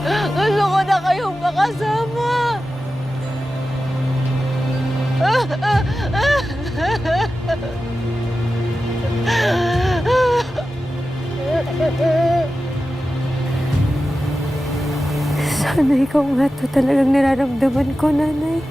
Gusto ko na kayong makasama. Sana ikaw nga to talagang nararamdaman ko, nanay.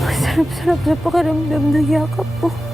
Ang sarap-sarap sa pakiramdam ng yakap mo.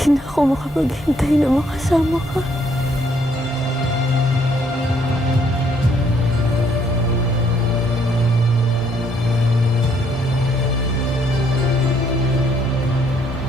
Hindi na ako makapaghintay na makasama ka.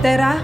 Tera?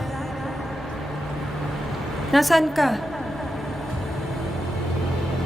Nasaan ka?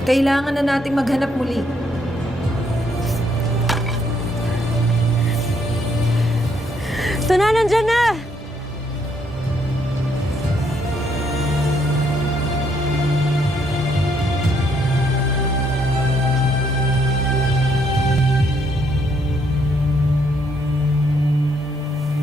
Kailangan na nating maghanap muli. Ito na, nandyan na!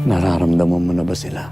Nararamdaman mo na ba sila?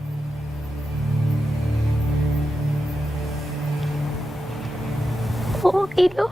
Oo, Kilo.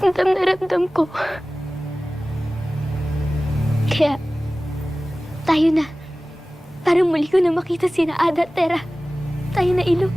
Ramdam na ramdam ko. Kaya, tayo na. Parang muli ko na makita si na Ada Tera. Tayo na, Ilo.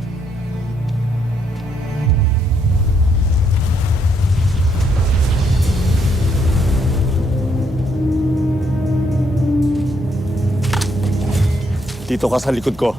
Dito ka sa likod ko.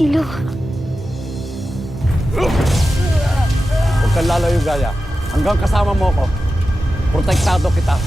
Ilo, Huwag kang lalayo, Gaya. Hanggang kasama mo ako. Protektado kita.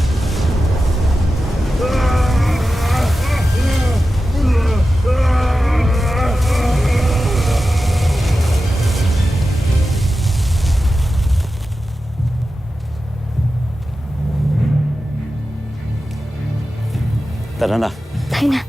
Tara na. tayo na.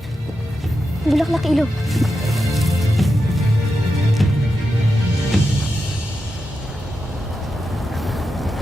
Bulaklak, Ilo.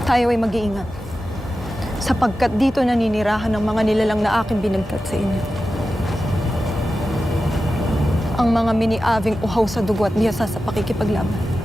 Tayo ay mag-iingat. Sapagkat dito naninirahan ng mga nilalang na aking binagkat sa inyo. Ang mga mini-aving uhaw sa dugo at biyasa sa pakikipaglaban.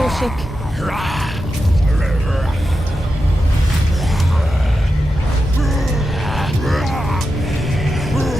Kukrusik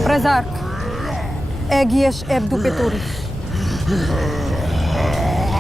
Prezark, Egies Ebdu.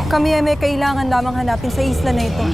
Kami ay may kailangan lamang hanapin sa isla na ito.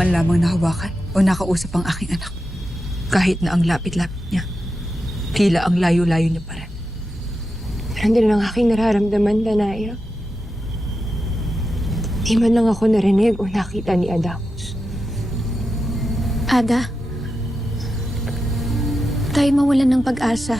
Man lamang nahawakan o nakausap ang aking anak. Kahit na ang lapit-lapit niya. Tila ang layo-layo niya pa rin. Parang din ang aking nararamdaman, Danaya. Di man lang ako narinig o nakita ni Adamos. Ada, tayo mawalan ng pag-asa.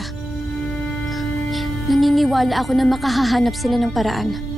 Naniniwala ako na makahahanap sila ng paraan.